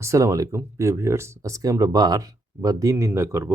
আসসালামু আলাইকুম, প্রিয় ভিউয়ার্স। আজকে আমরা বার বা দিন নির্ণয় করব।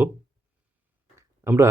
আমরা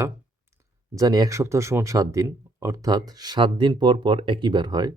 জানি এক সপ্তাহ সমান সাত দিন, অর্থাৎ সাত দিন পর পর একই বার হয়।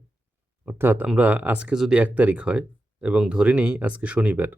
অর্থাৎ আমরা আজকে যদি এক তারিখ হয় এবং ধরে নিই আজকে শনিবার,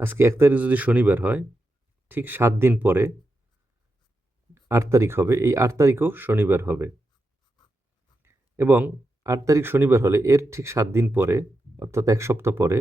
আজকে এক তারিখ যদি শনিবার হয়, ঠিক সাত দিন পরে আট তারিখ হবে, এই আট তারিখও শনিবার হবে। এবং আট তারিখ শনিবার হলে এর ঠিক সাত দিন পরে, অর্থাৎ এক সপ্তাহ পরে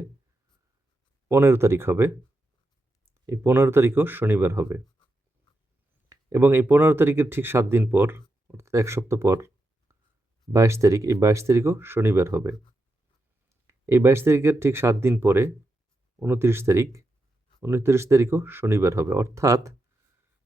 পনেরো তারিখ হবে। এই পনেরো তারিখও শনিবার হবে। এবং এই পনেরো তারিখের ঠিক সাত দিন পর, অর্থাৎ এক সপ্তাহ পর, বাইশ তারিখ, এই বাইশ তারিখও শনিবার হবে। এই বাইশ তারিখের ঠিক সাত দিন পরে, উনত্রিশ তারিখ, উনত্রিশ তারিখও শনিবার হবে। অর্থাৎ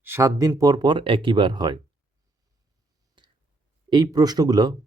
সাত দিন পর পর একই বার হয়। এই প্রশ্নগুলো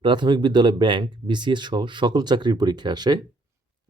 প্রাথমিক বিদ্যালয় ব্যাংক বিসিএস সহ সকল চাকরির পরীক্ষা আসে।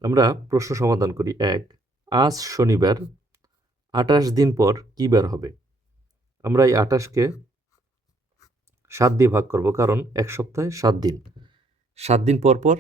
আমরা প্রশ্ন সমাধান করি, এক, আজ শনিবার, আঠাশ দিন পর কী বার হবে? আমরা এই আঠাশকে সাত দিয়ে ভাগ করব, কারণ এক সপ্তাহে সাত দিন। সাত দিন পর পর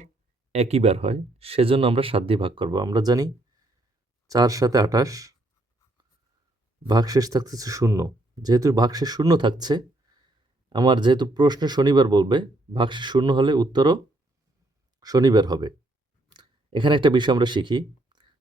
একই বার হয়, সেজন্য আমরা সাত দিয়ে ভাগ করব। আমরা জানি চার সাথে আঠাশ, ভাগশেষ থাকতেছে শূন্য। যেহেতু ভাগশেষ শূন্য থাকছে, আমার যেহেতু প্রশ্নে শনিবার বলবে, ভাগশেষ শূন্য হলে উত্তরও শনিবার হবে। এখানে একটা বিষয় আমরা শিখি,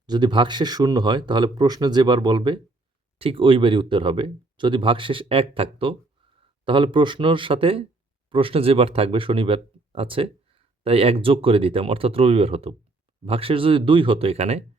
যদি ভাগশেষ শূন্য হয়, তাহলে প্রশ্ন যেবার বলবে, ঠিক ওইবারই উত্তর হবে। যদি ভাগশেষ এক থাকতো, তাহলে প্রশ্নর সাথে প্রশ্ন যেবার থাকবে, শনিবার আছে, তাই এক যোগ করে দিতাম, অর্থাৎ রবিবার হতো। ভাগশেষ যদি দুই হতো এখানে,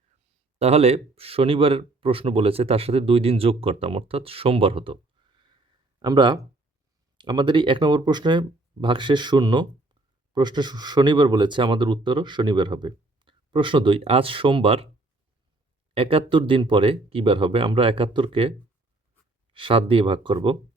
তাহলে শনিবার প্রশ্ন বলেছে, তার সাথে দুই দিন যোগ করতাম, অর্থাৎ সোমবার হতো। আমরা, আমাদের এই এক নম্বর প্রশ্নে ভাগশেষ শূন্য, প্রশ্ন শনিবার বলেছে, আমাদের উত্তরও শনিবার হবে। প্রশ্ন দুই, আজ সোমবার একাত্তর দিন পরে কী বার হবে? আমরা একাত্তরকে সাত দিয়ে ভাগ করব।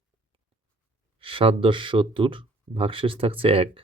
সাত দশ সত্তর, ভাগশেষ থাকছে এক।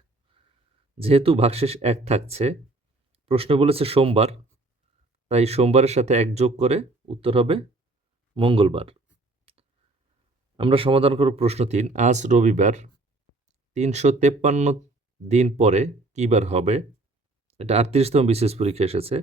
যেহেতু ভাগশেষ এক থাকছে, প্রশ্ন বলেছে সোমবার, তাই সোমবারের সাথে এক যোগ করে উত্তর হবে মঙ্গলবার। আমরা সমাধান করব প্রশ্ন তিন, আজ রবিবার, তিনশো তেপ্পান্ন দিন পরে কী বার হবে? এটা আটত্রিশতম বিশেষ পরীক্ষা এসেছে।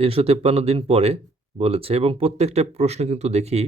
তিনশো তেপ্পান্ন দিন পরে বলেছে এবং প্রত্যেকটা প্রশ্ন কিন্তু দেখি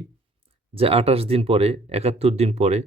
যে আঠাশ দিন পরে, একাত্তর দিন পরে,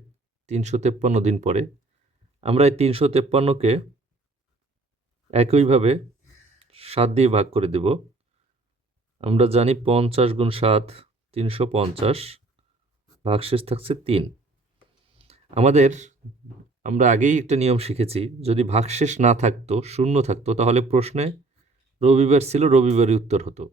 তিনশো তেপ্পান্ন দিন পরে। আমরা এই তিনশো তেপ্পান্নকে একইভাবে সাত দিয়ে ভাগ করে দেব। আমরা জানি পঞ্চাশ গুণ সাত, তিনশো পঞ্চাশ, ভাগশেষ থাকছে তিন। আমাদের আমরা আগেই একটা নিয়ম শিখেছি, যদি ভাগশেষ না থাকতো, শূন্য থাকতো, তাহলে প্রশ্নে রবিবার ছিল, রবিবারই উত্তর হতো।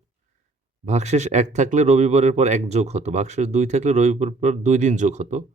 ভাগশেষ এক থাকলে রবিবারের পর এক যোগ হতো, ভাগশেষ দুই থাকলে রবিবারের পর দুই দিন যোগ হতো।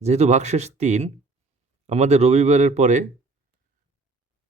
যেহেতু ভাগশেষ তিন, আমাদের রবিবারের পরে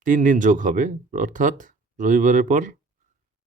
তিন দিন যোগ হবে, অর্থাৎ রবিবারের পর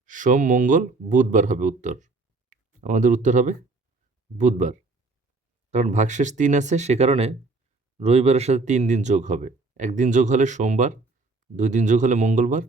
সোম, মঙ্গল, বুধবার হবে উত্তর। আমাদের উত্তর হবে বুধবার। কারণ ভাগশেষ তিন আছে, সে কারণে রবিবারের সাথে তিন দিন যোগ হবে। একদিন যোগ হলে সোমবার, দুই দিন যোগ হলে মঙ্গলবার,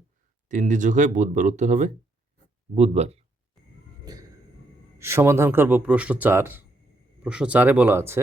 তিন দিন যোগ হয় বুধবার। উত্তর হবে বুধবার। সমাধান করব প্রশ্ন চার। প্রশ্ন চারে বলা আছে,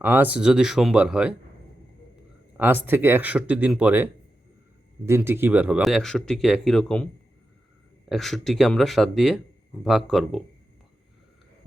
আজ যদি সোমবার হয়, আজ থেকে একষট্টি দিন পরে দিনটি কী বার হবে? একষট্টিকে একই রকম একষট্টিকে আমরা সাত দিয়ে ভাগ করব।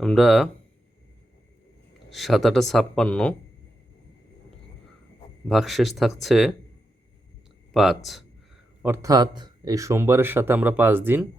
আমরা সাত আটা ছাপ্পান্ন ভাগশেষ থাকছে পাঁচ। অর্থাৎ এই সোমবারের সাথে আমরা পাঁচ দিন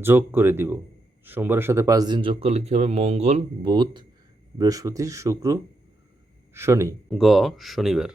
যোগ করে দিব। সোমবারের সাথে পাঁচ দিন যোগ করলে কী হবে? মঙ্গল, বুধ, বৃহস্পতি, শুক্র, শনি, গ, শনিবার।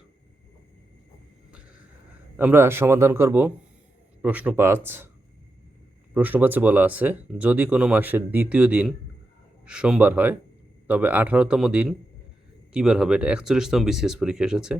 আমরা সমাধান করব প্রশ্ন পাঁচ। প্রশ্ন পাঁচে বলা আছে, যদি কোনো মাসের দ্বিতীয় দিন সোমবার হয়, তবে আঠারোতম দিন কী বার হবে? এটা একচল্লিশতম বিসিএস পরীক্ষা এসেছে।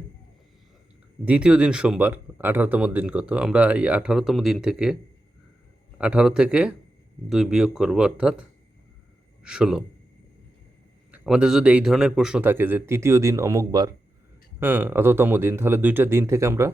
দ্বিতীয় দিন সোমবার, আঠারোতম দিন কত? আমরা এই আঠারোতম দিন থেকে, আঠারো থেকে দুই বিয়োগ করব অর্থাৎ ষোলো। আমাদের যদি এই ধরনের প্রশ্ন থাকে যে তৃতীয় দিন অমুকবার হ্যাঁ অততম দিন, তাহলে দুইটা দিন থেকে আমরা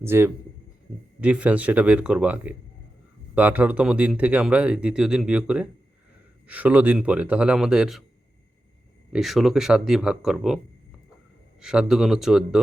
যে ডিফারেন্স সেটা বের করব আগে। তো আঠারোতম দিন থেকে আমরা এই দ্বিতীয় দিন বিয়োগ করে ষোলো দিন পরে, তাহলে আমাদের এই ষোলোকে সাত দিয়ে ভাগ করব। সাত দুগুণ চোদ্দ।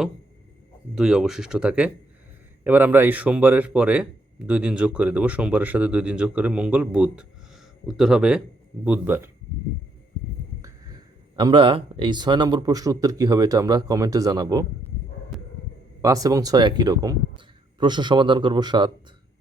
দুই অবশিষ্ট থাকে। এবার আমরা এই সোমবারের পরে দুই দিন যোগ করে দেবো। সোমবারের সাথে দুই দিন যোগ করে মঙ্গল বুধ। উত্তর হবে বুধবার। আমরা এই ছয় নম্বর প্রশ্ন উত্তর কী হবে এটা আমরা কমেন্টে জানাব। পাঁচ এবং ছয় একই রকম। প্রশ্ন সমাধান করব সাত।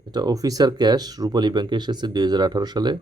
এটা অফিসার ক্যাশ রূপালী ব্যাংকে এসেছে দুই হাজার আঠারো সালে।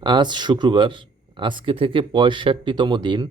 আজ শুক্রবার। আজকে থেকে পঁয়ষট্টিতম দিন।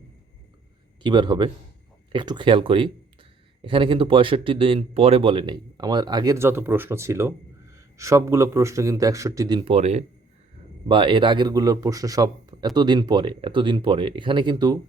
কীবার হবে? একটু খেয়াল করি। এখানে কিন্তু পঁয়ষট্টি দিন পরে বলে নেই। আমার আগের যত প্রশ্ন ছিল, সবগুলো প্রশ্ন কিন্তু একষট্টি দিন পরে বা এর আগেরগুলোর প্রশ্ন সব এতদিন পরে এতদিন পরে। এখানে কিন্তু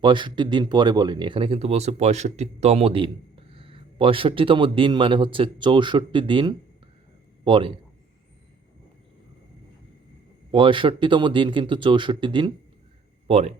পঁয়ষট্টি দিন পরে বলেনি। এখানে কিন্তু বলছে পঁয়ষট্টিতম দিন। পঁয়ষট্টিতম দিন মানে হচ্ছে চৌষট্টি দিন পরে। পঁয়ষট্টিতম দিন কিন্তু চৌষট্টি দিন পরে।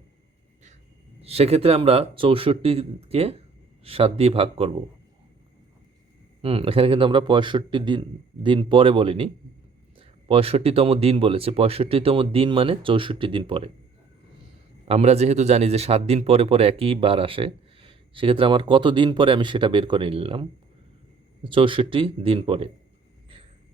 সেক্ষেত্রে আমরা চৌষট্টিকে সাত দিয়ে ভাগ করব। হুম, এখানে কিন্তু আমরা পঁয়ষট্টি দিন দিন পরে বলিনি। পঁয়ষট্টিতম দিন বলেছে। পঁয়ষট্টিতম দিন মানে চৌষট্টি দিন পরে। আমরা যেহেতু জানি যে সাত দিন পরে পরে একই বার আসে, সেক্ষেত্রে আমার কত দিন পরে আমি সেটা বের করে নিলাম? চৌষট্টি দিন পরে।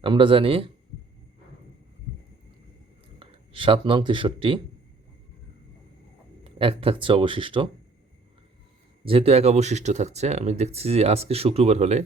আমরা জানি সাত নং তেষট্টি। এক থাকছে অবশিষ্ট। যেহেতু এক অবশিষ্ট থাকছে, আমি দেখছি যে আজকে শুক্রবার হলে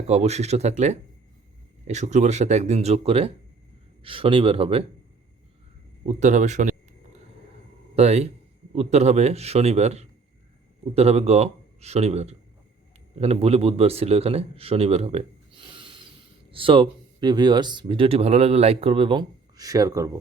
এক অবশিষ্ট থাকলে এই শুক্রবারের সাথে একদিন যোগ করে শনিবার হবে। উত্তর হবে শনি, তাই উত্তর হবে শনিবার, উত্তর হবে গ, শনিবার। এখানে ভুলে বুধবার ছিল, এখানে শনিবার হবে। সব প্রিয় ভিউয়ার্স ভিডিওটি ভালো লাগলে লাইক করবে এবং শেয়ার করব।